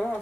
Hi,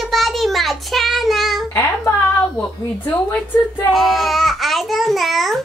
everybody, my channel. Emma, what we doing today? Uh, I don't know.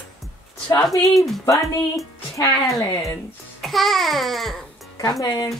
Chubby Bunny Challenge. Come. Come in.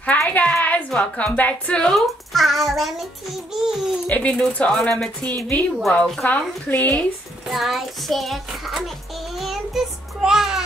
Hi guys, welcome back to Alema TV. If you're new to All Alema TV, welcome. Please, Like, share, comment, and subscribe.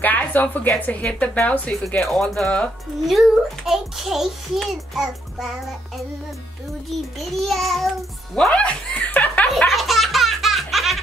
Guys, don't forget to hit the bell so you can get all the New occasion of Fella and the bougie videos. what?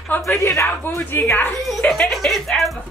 Hoping you're not bougie, guys. Emma.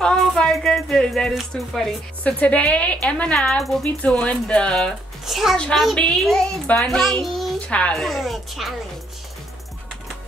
Oh my goodness, that is too funny. So today, Emma and I will be doing the Chubby, Chubby Bunny, Bunny Challenge. challenge.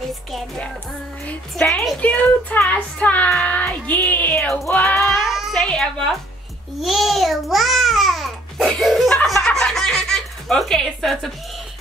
Let's get Yes. on Thank you, Tashta. Yeah, what? Say Emma. Yeah, what? Okay, so to,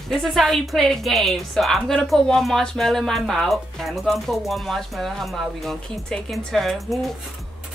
this is how you play the game. So I'm gonna put one marshmallow in my mouth. and I'm gonna put one marshmallow in her mouth. We're gonna keep taking turns. Who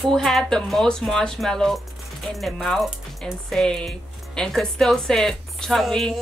who had the most marshmallow in the mouth and say and could still say chubby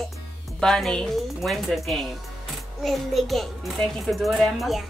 bunny Bunny. wins the game. Win the game. You think you could do it, Emma? Yeah.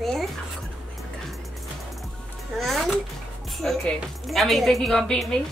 Win. I'm gonna win, guys. One, Okay. Emma, you think you're gonna beat me?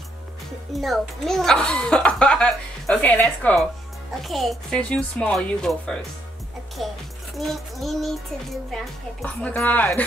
No, me okay, let's go. Okay, Since you small, you go first. okay. We, we need to do rock, paper, Oh my scissors. god.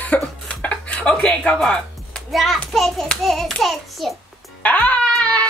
okay, come on. Rock, paper, scissors, shoot. Ah!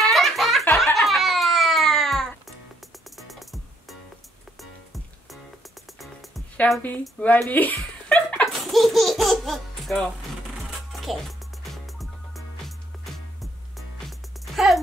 Shelby, ready? go. okay.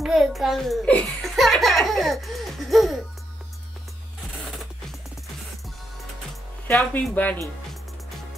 Shelby, bunny.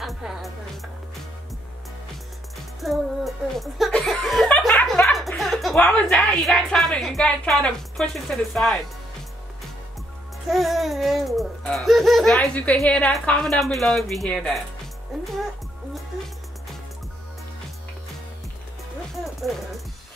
Okay, I'm what was that? You gotta try to, you gotta try to push it to the side. Uh, guys, you can hear that. Comment down below if you hear that.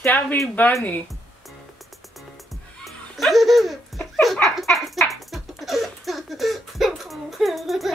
Shabby bunny.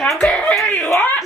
I can't hear you. What?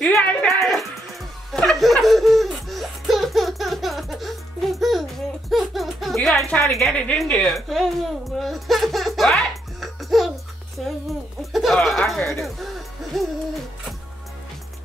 You gotta try. You gotta try to get it in there. What? Oh, I heard it.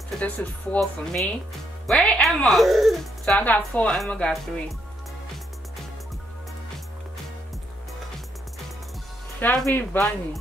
So this is four for me. Wait, Emma. So I got four. Emma got three. Shelby Bunny.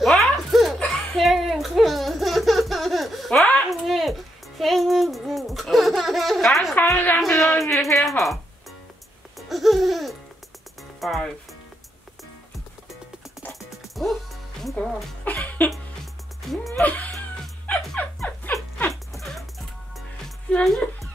what? What? Guys, comment down below if you hear her. Five. Ooh, oh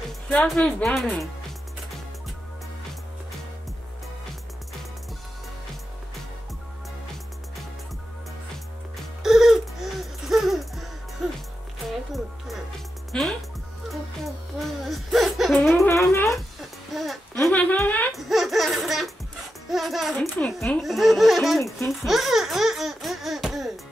girl. Shelby Bunny. Hmm?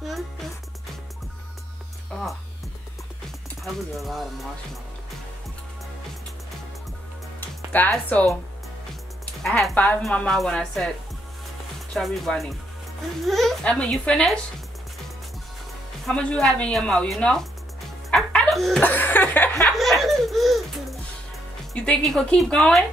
Mm-hmm. Oh, that was a lot of marshmallow. Guys, so I had five in my mouth when I said chubby bunny. Mm-hmm. Emma, you finished? How much you have in your mouth, you know? I, I don't. you think you could keep going?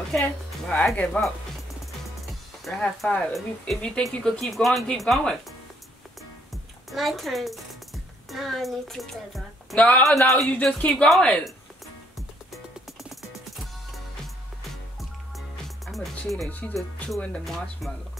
Okay. Well, I give up. I have five. If you if you think you could keep going, keep going. My turn. Now I need to play rock. No, no, you just keep going. I'm a cheater. She just chewing the marshmallow.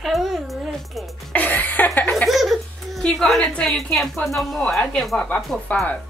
How are we looking? Keep going until you can't put no more. I give up. I put five.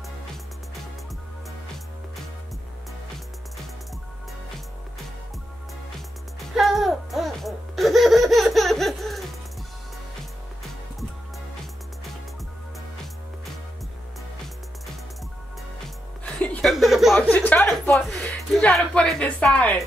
Put you gotta put it this side.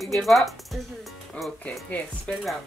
You give up? Mm-hmm. Okay, here, spit it out.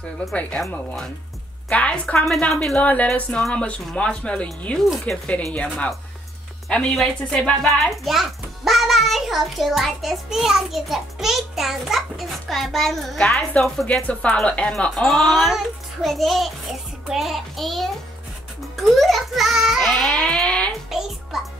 So it looks like Emma won. Guys, comment down below and let us know how much marshmallow you can fit in your mouth. Emma, you ready to say bye-bye? Yeah. Bye-bye. Hope you like this video. Up. Subscribe button. Guys, don't forget to follow Emma on on Twitter, Instagram, and Goodify. and Facebook.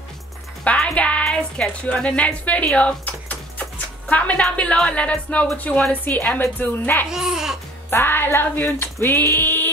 bye guys. Catch you on the next video. Comment down below and let us know what you want to see Emma do next. Bye, love you. We